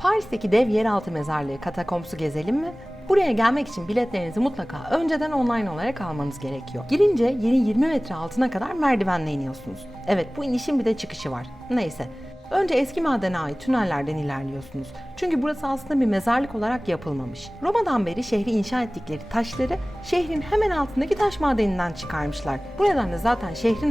Paris'teki dev yeraltı mezarlığı Katakombs'u gezelim mi? Buraya gelmek için biletlerinizi mutlaka önceden online olarak almanız gerekiyor. Girince yerin 20 metre altına kadar merdivenle iniyorsunuz. Evet bu inişin bir de çıkışı var. Neyse. Önce eski madene ait tünellerden ilerliyorsunuz. Çünkü burası aslında bir mezarlık olarak yapılmamış. Roma'dan beri şehri inşa ettikleri taşları şehrin hemen altındaki taş madeninden çıkarmışlar. Bu nedenle zaten şehrin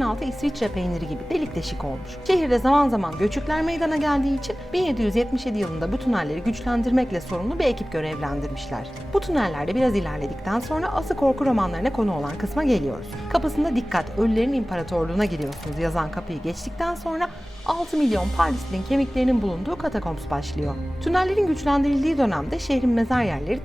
altı İsviçre peyniri gibi delik deşik olmuş. Şehirde zaman zaman göçükler meydana geldiği için 1777 yılında bu tünelleri güçlendirmekle sorumlu bir ekip görevlendirmişler. Bu tünellerde biraz ilerledikten sonra asıl korku romanlarına konu olan kısma geliyoruz. Kapısında dikkat ölülerin imparatorluğuna giriyorsunuz yazan kapıyı geçtikten sonra 6 milyon Parislinin kemiklerinin bulunduğu katakomps başlıyor. Tünellerin güçlendirildiği dönemde şehrin mezar yerleri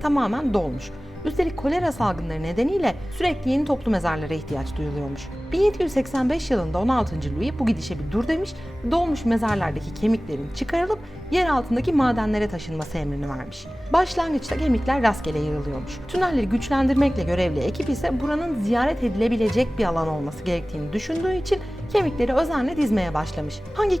tamamen dolmuş. Üstelik kolera salgınları nedeniyle sürekli yeni toplu mezarlara ihtiyaç duyuluyormuş. 1785 yılında 16. Louis bu gidişe bir dur demiş, dolmuş mezarlardaki kemiklerin çıkarılıp yer altındaki madenlere taşınması emrini vermiş. Başlangıçta kemikler rastgele yığılıyormuş. Tünelleri güçlendirmekle görevli ekip ise buranın ziyaret edilebilecek bir alan olması gerektiğini düşündüğü için kemikleri özenle dizmeye başlamış. Hangi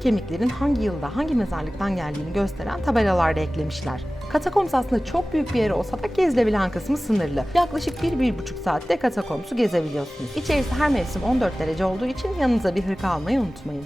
kemiklerin hangi yılda hangi mezarlıktan geldiğini gösteren tabelalar da eklemişler. Katakombs aslında çok büyük bir yer olsa da gezilebilen kısmı sınırlı. Yaklaşık 1-1,5 saatte katakombsu gezebiliyorsunuz. İçerisi her mevsim 14 derece olduğu için yanınıza bir hırka almayı unutmayın.